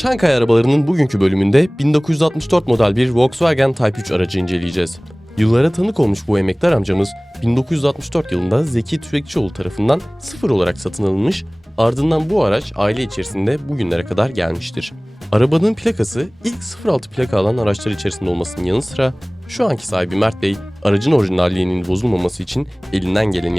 Çankaya arabalarının bugünkü bölümünde 1964 model bir Volkswagen Type 3 aracı inceleyeceğiz. Yıllara tanık olmuş bu emektar amcamız 1964 yılında Zeki Tüfekçioğlu tarafından sıfır olarak satın alınmış, ardından bu araç aile içerisinde bugünlere kadar gelmiştir. Arabanın plakası ilk 06 plaka alan araçlar içerisinde olmasının yanı sıra şu anki sahibi Mert Bey aracın orijinalliğinin bozulmaması için elinden geleni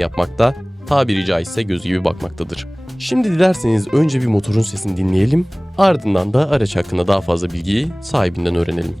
yapmakta, tabiri caizse gözü gibi bakmaktadır. Şimdi dilerseniz önce bir motorun sesini dinleyelim, ardından da araç hakkında daha fazla bilgiyi sahibinden öğrenelim.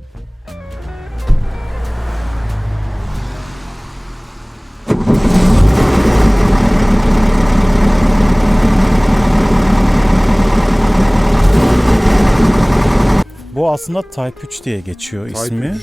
Bu aslında Type 3 diye geçiyor Type ismi. 3.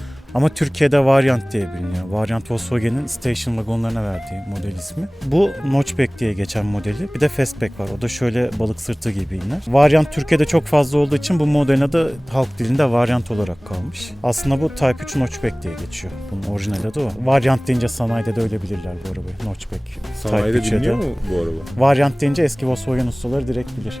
Ama Türkiye'de Variant diye biliniyor. Variant Volkswagen'in station vagonlarına verdiği model ismi. Bu Notchback diye geçen modeli. Bir de Fastback var. O da şöyle balık sırtı gibi iner. Variant Türkiye'de çok fazla olduğu için bu modelin adı halk dilinde Variant olarak kalmış. Aslında bu Type 3 Notchback diye geçiyor. Bunun orijinal adı o. Variant deyince sanayide de öyle bilirler bu arabayı. Notchback. Sanayide Type 3'e de. dinliyor mu bu araba? Variant deyince eski Volkswagen ustaları direkt bilir.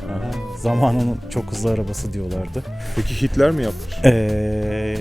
Zamanının çok hızlı arabası diyorlardı. Peki Hitler mi yapmış? Ee,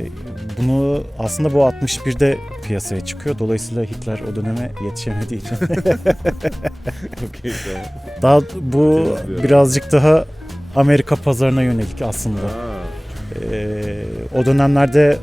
bunu aslında bu 61'de piyasaya çıkıyor. Dolayısıyla Hitler o döneme yetişemediği için. Tamam. daha bu Temizliyorum. birazcık daha Amerika pazarına yönelik aslında. Ee, o dönemlerde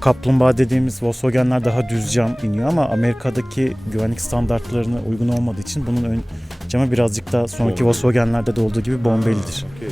kaplumbağa dediğimiz Volkswagen'ler daha düz cam iniyor ama Amerika'daki güvenlik standartlarına uygun olmadığı için bunun ön camı birazcık daha sonraki. Volkswagen'lerde de olduğu gibi bombelidir. ha, okey.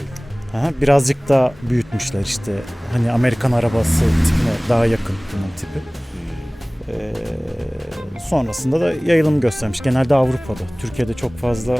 Aha, birazcık daha büyütmüşler işte. Hani Amerikan arabası tipine daha yakın bunun tipi. Ee, sonrasında da yayılım göstermiş. Genelde Avrupa'da. Türkiye'de çok fazla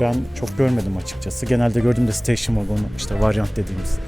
ben çok görmedim açıkçası. Genelde gördüğümde station wagonu işte varyant dediğimiz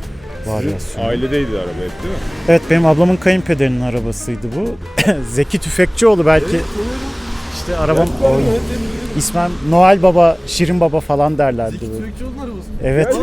varyasyon. ailedeydi araba hep değil mi? Evet benim ablamın kayınpederinin arabasıydı bu. Zeki Tüfekçioğlu belki işte arabam ismim Noel Baba, Şirin Baba falan derlerdi. böyle. Evet.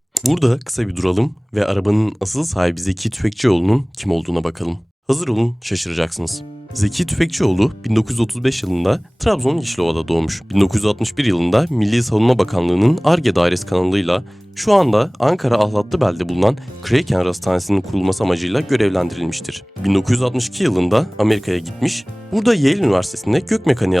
Burada kısa bir duralım ve arabanın asıl sahibi Zeki Tüfekçioğlu'nun kim olduğuna bakalım. Hazır olun şaşıracaksınız. Zeki Tüfekçioğlu 1935 yılında Trabzon İşlova'da doğmuş. 1961 yılında Milli Savunma Bakanlığı'nın ARGE dairesi kanalıyla şu anda Ankara Ahlatlıbel'de bulunan Kreyken Hastanesi'nin kurulması amacıyla görevlendirilmiştir. 1962 yılında Amerika'ya gitmiş, burada Yale Üniversitesi'nde gök mekaniği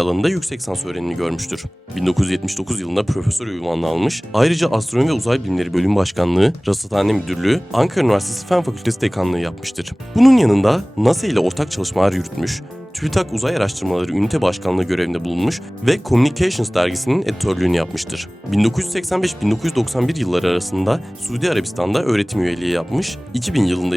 alanında yüksek lisans öğrenimi görmüştür. 1979 yılında profesör ünvanını almış, ayrıca Astronomi ve Uzay Bilimleri Bölüm Başkanlığı, Rasathane Müdürlüğü, Ankara Üniversitesi Fen Fakültesi Dekanlığı yapmıştır. Bunun yanında NASA ile ortak çalışmalar yürütmüş, TÜBİTAK Uzay Araştırmaları Ünite Başkanlığı görevinde bulunmuş ve Communications dergisinin editörlüğünü yapmıştır. 1985-1991 yılları arasında Suudi Arabistan'da öğretim üyeliği yapmış, 2000 yılında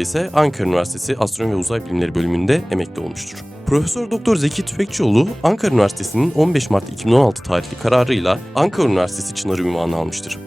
ise Ankara Üniversitesi Astronomi ve Uzay Bilimleri bölümünde emekli olmuştur. Profesör Doktor Zeki Tüfekçioğlu Ankara Üniversitesi'nin 15 Mart 2016 tarihli kararıyla Ankara Üniversitesi Çınarı ünvanı almıştır.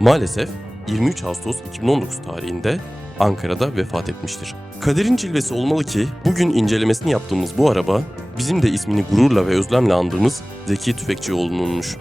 Maalesef 23 Ağustos 2019 tarihinde Ankara'da vefat etmiştir. Kaderin cilvesi olmalı ki bugün incelemesini yaptığımız bu araba bizim de ismini gururla ve özlemle andığımız Zeki Tüfekçioğlu'nunmuş.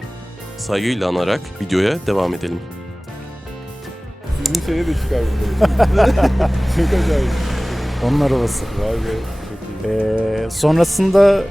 Saygıyla anarak videoya devam edelim. Sizin şeye de çıkar. Çok acayip. Onun arabası. Vay be çok iyi. Ee, sonrasında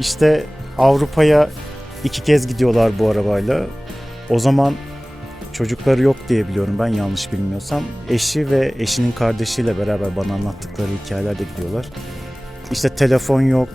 işte Avrupa'ya iki kez gidiyorlar bu arabayla. O zaman çocukları yok diye biliyorum ben yanlış bilmiyorsam. Eşi ve eşinin kardeşiyle beraber bana anlattıkları hikayelerde gidiyorlar. İşte telefon yok,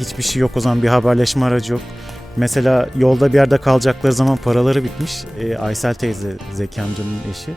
hiçbir şey yok o zaman bir haberleşme aracı yok. Mesela yolda bir yerde kalacakları zaman paraları bitmiş. Ee, Aysel teyze Zeki amcanın eşi.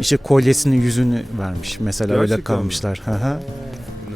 İşte kolyesinin yüzünü vermiş. Mesela öyle Gerçekten mi? kalmışlar.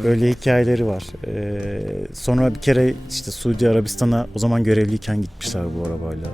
Böyle hikayeleri var. Ee, sonra bir kere işte Suudi Arabistan'a o zaman görevliyken gitmişler bu arabayla.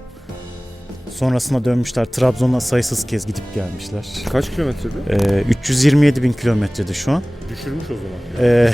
Sonrasında dönmüşler. Trabzon'a sayısız kez gidip gelmişler. Kaç kilometrede? Ee, 327 bin kilometrede şu an. Düşürmüş o zaman. Ee,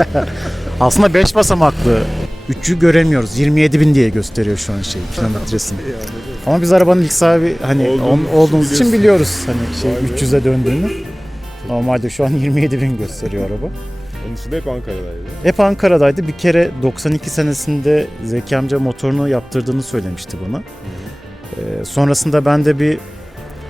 aslında 5 basamaklı. 3'ü göremiyoruz. 27 bin diye gösteriyor şu an şey kilometresini. Ama biz arabanın ilk sahibi hani Olduğunuz on- olduğumuz için biliyoruz hani şey Vay be. 300'e döndüğünü. Normalde şu an 27 bin gösteriyor araba. Onun için de hep Ankara'daydı. Hep Ankara'daydı. Bir kere 92 senesinde Zeki amca motorunu yaptırdığını söylemişti bana. Ee, sonrasında ben de bir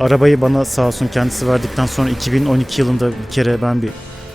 arabayı bana sağ olsun kendisi verdikten sonra 2012 yılında bir kere ben bir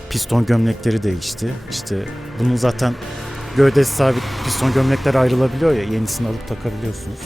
piston gömlekleri değişti. İşte bunun zaten gövdesi sabit piston gömlekler ayrılabiliyor ya yenisini alıp takabiliyorsunuz.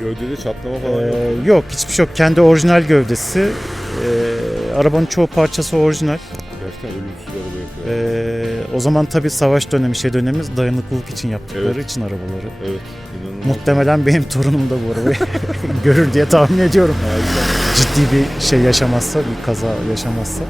Gövdede çatlama falan yok. Ee, yok hiçbir şey yok. Kendi orijinal gövdesi. Ee, arabanın çoğu parçası orijinal. Gerçekten ölümsüz. Ee, o zaman tabii savaş dönemi şey dönemi dayanıklılık için yaptıkları Evet. için arabaları. evet. İnanılmaz. Muhtemelen benim torunum da bu arabayı görür diye tahmin ediyorum. Harika. Ciddi bir şey yaşamazsa, bir kaza yaşamazsa.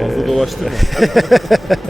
Fazla Ee, dolaştırma.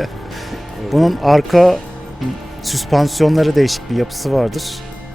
Bunun arka süspansiyonları değişik bir yapısı vardır.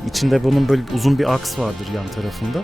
İçinde bunun böyle uzun bir aks vardır yan tarafında.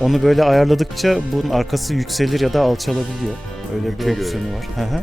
Onu böyle ayarladıkça bunun arkası yükselir ya da alçalabiliyor. Öyle bir Büyüke göre. opsiyonu var. Hı hı.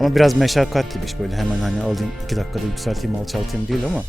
Ama biraz meşakkatli bir iş böyle hemen hani alayım iki dakikada yükselteyim alçaltayım değil ama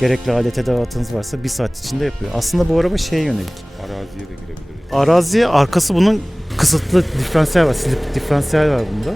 gerekli alet edevatınız varsa bir saat içinde yapıyor. Aslında bu araba şeye yönelik. Araziye de girebilir. Araziye arkası bunun kısıtlı diferansiyel var. Slip diferansiyel var bunda.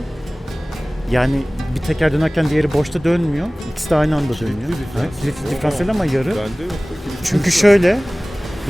Yani bir teker dönerken diğeri boşta dönmüyor. İkisi de aynı anda Kilitli dönüyor. diferansiyel. Ha, kilitli Oha. diferansiyel ama yarı. Bende yok. Kilitli Çünkü şöyle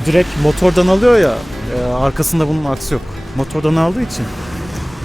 direkt motordan alıyor ya e, arkasında bunun aksı yok. Motordan aldığı için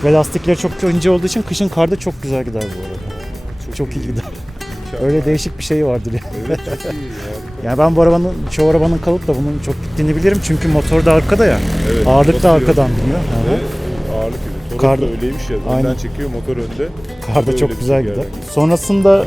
ve lastikleri çok ince olduğu için kışın karda çok güzel gider bu araba. çok iyi gider. Mükemmel. Öyle değişik bir şey vardır ya. Evet çok iyi. Harika. Yani ben bu arabanın çoğu arabanın kalıp da bunun çok gittiğini bilirim çünkü motor da arkada ya. Evet, Ağırlık da arkadan biniyor. Hı hı. Ve ağırlık. Toros Kar- da öyleymiş ya. Aynen. Önden çekiyor motor önde. Karda çok güzel şey gider. yani. Sonrasında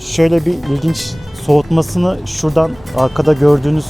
şöyle bir ilginç soğutmasını şuradan arkada gördüğünüz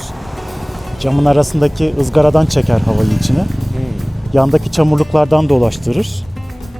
camın arasındaki ızgaradan çeker havayı içine. Hmm. Yandaki çamurluklardan dolaştırır.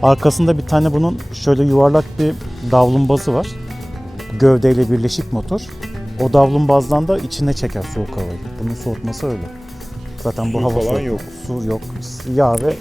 Arkasında bir tane bunun şöyle yuvarlak bir davlumbazı var. Gövdeyle birleşik motor. O davlumbazdan da içine çeker soğuk havayı. Bunun soğutması öyle. Zaten bu Su hava falan soğutma- yok. Su yok. Yağ ve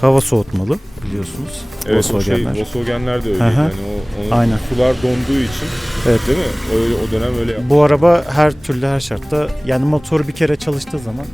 hava soğutmalı biliyorsunuz. Evet o şey Volkswagenler. Volkswagenler de öyle. Hı hı. Yani o, onun Aynen. sular donduğu için Evet. değil mi? Öyle o dönem öyle yaptı. Bu araba her türlü her şartta yani motoru bir kere çalıştığı zaman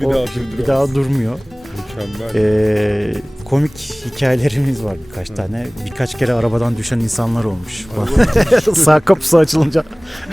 Bir o daha bir daha durmuyor. Mükemmel. Ee, komik hikayelerimiz var birkaç tane. Birkaç kere arabadan düşen insanlar olmuş. Sağ kapısı açılınca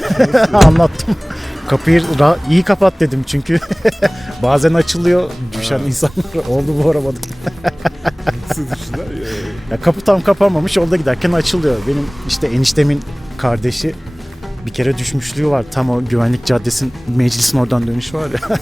anlattım. Kapıyı iyi kapat dedim çünkü bazen açılıyor düşen Ha. insanlar oldu bu arabada. Nasıl ya? Ya kapı tam kapanmamış yolda giderken açılıyor. Benim işte eniştemin kardeşi bir kere düşmüşlüğü var. Tam o güvenlik caddesinin meclisin oradan dönüş var ya.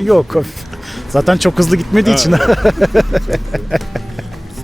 Yok. Zaten çok hızlı gitmediği için.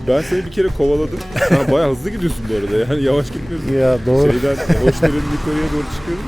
Ben seni bir kere kovaladım. Sen bayağı hızlı gidiyorsun bu arada. Yani yavaş gitmiyorsun. ya doğru. Şeyden hoşların yukarıya doğru çıkıyordum.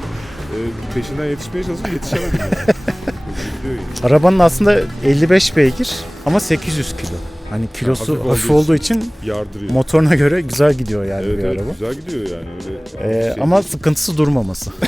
Ee, peşinden yetişmeye çalıştım. Yetişemedim yani. Arabanın aslında 55 beygir ama 800 kilo. Hani kilosu hafif hafif, olduğu olduğu için Yardırıyor. motoruna göre güzel gidiyor yani evet bir evet araba. güzel gidiyor yani öyle. Ee, şey ama değil. sıkıntısı durmaması.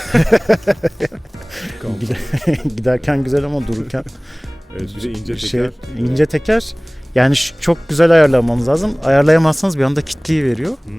Giderken güzel ama dururken Evet, bir de ince teker. şey ince teker. Yani çok güzel ayarlamamız lazım. Ayarlayamazsanız bir anda kitleyi veriyor. Hmm.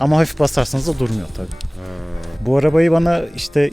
Ama hafif basarsanız da durmuyor tabii. Ha. Bu arabayı bana işte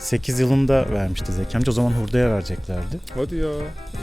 2008 yılında vermişti Zeki amca. O zaman hurdaya vereceklerdi. Hadi ya.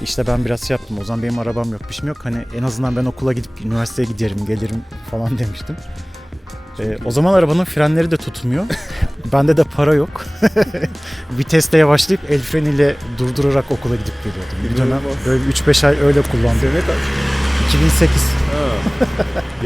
İşte ben biraz şey yaptım. O zaman benim arabam yok, bir şeyim yok. Hani en azından ben okula gidip üniversiteye giderim, gelirim falan demiştim. Ee, o zaman arabanın frenleri de tutmuyor. Bende de para yok. Viteste yavaşlayıp el freniyle durdurarak okula gidip geliyordum. Bir dönem böyle 3-5 ay öyle kullandım. Sene kaç? 2008. Ha.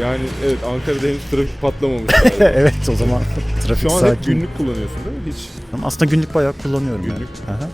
yani evet Ankara'da henüz trafik patlamamış. galiba. evet o zaman trafik Şu an hep sakin. günlük kullanıyorsun değil mi? Hiç. Aslında günlük bayağı kullanıyorum Günlük. yani. Aha.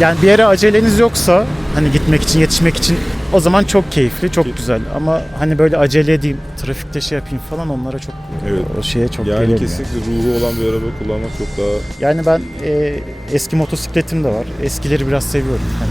Yani bir yere aceleniz yoksa hani gitmek için yetişmek için o zaman çok keyifli, çok Keyif- güzel. Ama hani böyle acele edeyim, trafikte şey yapayım falan onlara çok Evet. o şeye çok Yani gelemiyor. kesinlikle ruhu olan bir araba kullanmak çok daha Yani ben e, eski motosikletim de var. Eskileri biraz seviyorum. Hani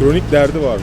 kronik derdi var mı?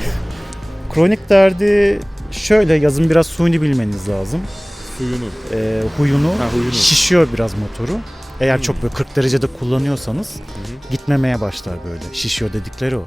Kronik derdi şöyle yazın biraz suni bilmeniz lazım. Suyunu. E, huyunu, Ha, huyunu. şişiyor biraz motoru. Eğer Hmm. çok böyle 40 derecede kullanıyorsanız hı. gitmemeye başlar böyle. Şişiyor dedikleri o. Hmm.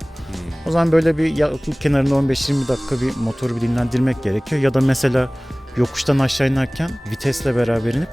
O zaman böyle bir ya- kenarında 15-20 dakika bir motoru bir dinlendirmek gerekiyor. Ya da mesela yokuştan aşağı inerken vitesle beraber inip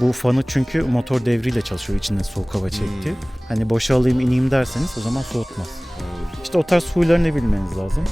bu fanı çünkü motor devriyle çalışıyor içinden soğuk hava çekti. Hmm. Hani boşa alayım ineyim derseniz o zaman soğutmaz. Anladım. İşte o tarz huylarını bilmeniz lazım.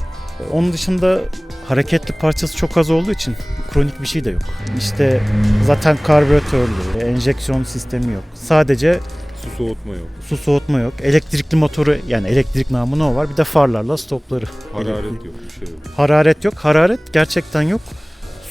Onun dışında hareketli parçası çok az olduğu için kronik bir şey de yok. İşte zaten karbüratörlü, enjeksiyon sistemi yok. Sadece Su soğutma yok. su soğutma yok. Elektrikli motoru yani elektrik namına o var. Bir de farlarla stopları. Hararet Elektrik. yok. Bir şey yok. Hararet yok. Hararet gerçekten yok.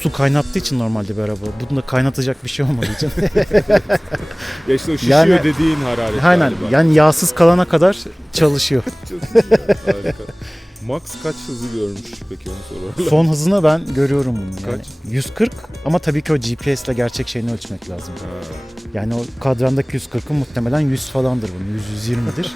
su kaynattığı için normalde bir araba. Bunda kaynatacak bir şey olmadığı için. Ya işte o şişiyor Yani- dediğin hararet Aynen. galiba. Yani yağsız kalana kadar çalışıyor. Harika. Max kaç hızı görmüş peki onu sorarlar. Son hızını ben görüyorum bunu. Yani Kaç? 140 ama tabii ki o GPS ile gerçek şeyini ölçmek lazım. Ha, Yani o kadrandaki 140'ın muhtemelen 100 falandır bunun. 100-120'dir.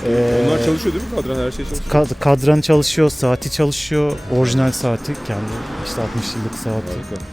okey. Ee, Onlar çalışıyor değil mi kadran? Her şey çalışıyor. Kad- kadran çalışıyor, saati çalışıyor. Orijinal saati kendi işte 60 yıllık saati. Harika.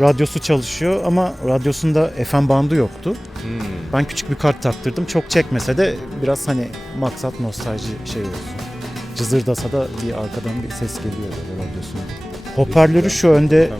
Radyosu çalışıyor ama radyosunda FM bandı yoktu. Hmm. Ben küçük bir kart taktırdım. Çok çekmese de biraz hani maksat nostalji şey olsun. Cızırdasa da bir arkadan bir ses geliyor böyle radyosunda. Hoparlörü şu önde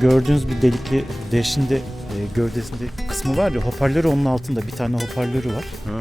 gördüğünüz bir delikli deşinde e, gövdesinde kısmı var ya hoparlörü onun altında bir tane hoparlörü var. Ha.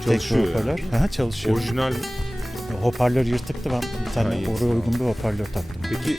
E, Çalışıyor yani. hoparlör. Aha, çalışıyor. Orijinal. Hoparlör yırtıktı ben bir tane Ha, oraya uygun bir hoparlör taktım. Peki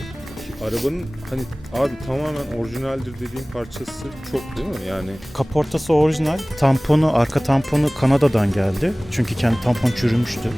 arabanın hani abi tamamen orijinaldir dediğin parçası çok değil mi? Yani Kaportası orijinal. Tamponu, arka tamponu Kanada'dan geldi. Çünkü kendi tampon çürümüştü.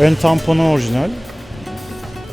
Ön tamponu orijinal.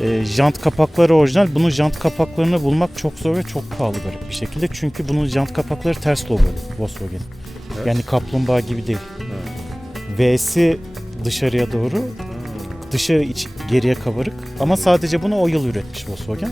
E, jant kapakları orijinal. Bunun jant kapaklarını bulmak çok zor ve çok pahalı garip bir şekilde. Çünkü bunun jant kapakları ters logo Volkswagen. Ters? Yani kaplumbağa gibi değil. Ha. V'si dışarıya doğru, Ha. dışı iç geriye kabarık. Ama sadece bunu o yıl üretmiş Volkswagen.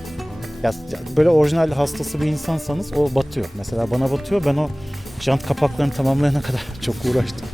Ya böyle orijinal hastası bir insansanız o batıyor. Mesela bana batıyor. Ben o jant kapaklarını tamamlayana kadar çok uğraştım.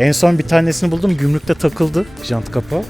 En son bir tanesini buldum. Gümrükte takıldı jant kapağı.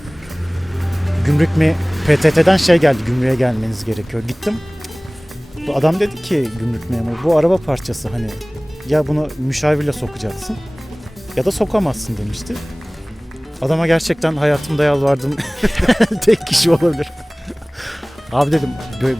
Gümrük mi PTT'den şey geldi. Gümrüğe gelmeniz gerekiyor. Gittim. Bu adam dedi ki gümrük memuru bu araba parçası hani ya bunu müşavirle sokacaksın ya da sokamazsın demişti. Adama gerçekten hayatımda yalvardım tek kişi olabilir. Abi dedim böyle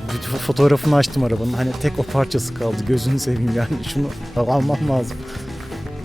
fotoğrafını açtım arabanın hani tek o parçası kaldı gözünü seveyim yani şunu almam lazım.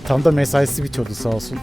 Tam da mesaisi bitiyordu sağ olsun.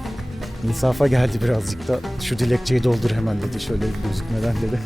İnsafa geldi birazcık da şu dilekçeyi doldur hemen dedi şöyle gözükmeden dedi.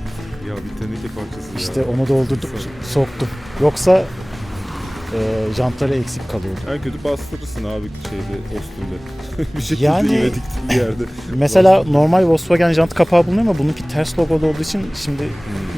Ya bir teneke parçası İşte ya. onu doldurdum soktum. Yoksa e, jantları eksik kalıyordu. En kötü bastırırsın abi şeyde Ostim'de. bir şekilde Yani- yine bir yerde. Mesela normal Volkswagen jant kapağı bulunuyor ama bununki ters logolu olduğu için şimdi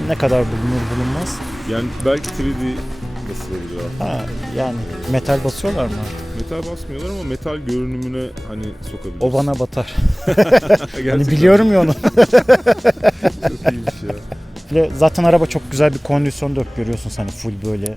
ne kadar bulunur bulunmaz. Yani belki 3D basılabilir abi. Ha, yani metal basıyorlar mı? Metal basmıyorlar ama metal görünümüne hani sokabilir. O bana batar. Hani biliyorum ya onu. Çok iyiymiş ya. Zaten araba çok güzel bir kondisyonda yok görüyorsun hani full böyle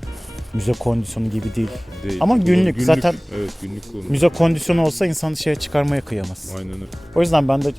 müze kondisyonu gibi değil. Değil. Ama Bu günlük, zaten- Evet günlük konu. Müze kondisyonu olsa insan şeye çıkarmaya kıyamaz. Aynen öyle. O yüzden ben de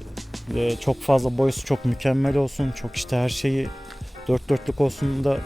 e, çok fazla boyası çok mükemmel olsun, çok işte her şeyi dört dörtlük olsun da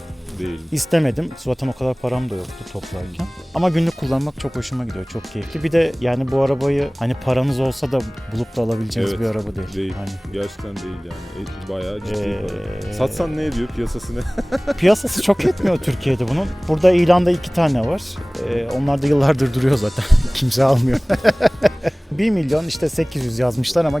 Değil. istemedim. Zaten o kadar param da yoktu toplarken. Ama günlük kullanmak çok hoşuma gidiyor. Çok keyifli. Bir de yani bu arabayı hani paranız olsa da bulup da alabileceğiniz Evet, bir araba değil. değil. Hani, Gerçekten değil yani. E, Bayağı ciddi Ee, para. Satsan ne ediyor piyasası ne? piyasası çok etmiyor Türkiye'de bunun. Burada ilanda iki tane var. Ee, onlar da yıllardır duruyor zaten. Kimse almıyor. 1 milyon işte 800 yazmışlar ama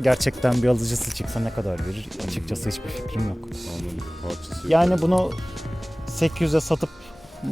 gerçekten bir alıcısı çıksa ne kadar verir? Açıkçası hiçbir fikrim yok. Anladım. Parçası. Yani bunu 800'e satıp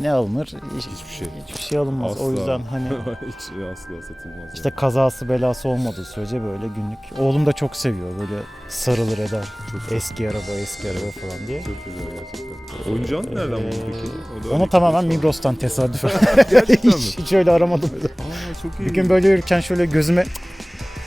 ne alınır? Hiç- Hiçbir şey. Hiçbir şey alınmaz. Asla. O yüzden hani Hiç asla satılmaz. işte kazası belası olmadığı sürece böyle günlük. Oğlum da çok seviyor böyle sarılır eder. Çok, Eski araba eski araba falan diye. çok güzel gerçekten. Oyuncağın nereden buldun peki? O da Onu öyle tamamen Migros'tan tesadüfen. Gerçekten mi? hiç, hiç öyle aramadım. Aa çok iyi. Bir gün böyle yürürken şöyle gözüme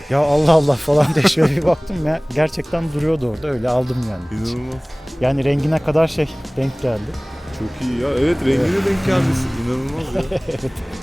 ya Allah Allah falan diye şöyle bir baktım ya gerçekten duruyordu orada öyle aldım yani. İnanılmaz. Yani rengine kadar şey denk geldi. Çok iyi ya. Evet rengine denk gelmişsin. İnanılmaz ya.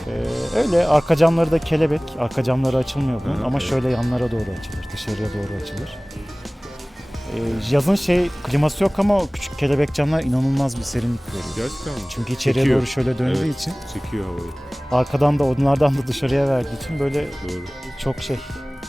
Ee, öyle arka camları da kelebek. Arka camları açılmıyor bunun hı, ama evet. şöyle yanlara doğru açılır. Dışarıya doğru açılır. Ee, yazın şey kliması yok ama o küçük kelebek camlar inanılmaz bir serinlik veriyor. Gerçekten mi? Çünkü içeriye Çekiyor. doğru şöyle döndüğü Evet. için Çekiyor havayı. arkadan da onlardan da dışarıya verdiği için böyle Doğru. çok şey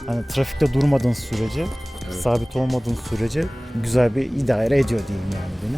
hani trafikte durmadığın sürece Evet. sabit olmadığın sürece güzel bir idare ediyor diyeyim yani beni.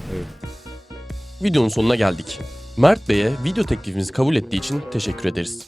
Videonun sonuna geldik. Mert Bey'e video teklifimizi kabul ettiği için teşekkür ederiz.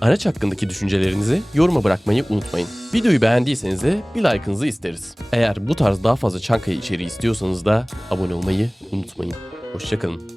Araç hakkındaki düşüncelerinizi yoruma bırakmayı unutmayın. Videoyu beğendiyseniz de bir like'ınızı isteriz. Eğer bu tarz daha fazla Çankaya içeriği istiyorsanız da abone olmayı unutmayın. Hoşçakalın.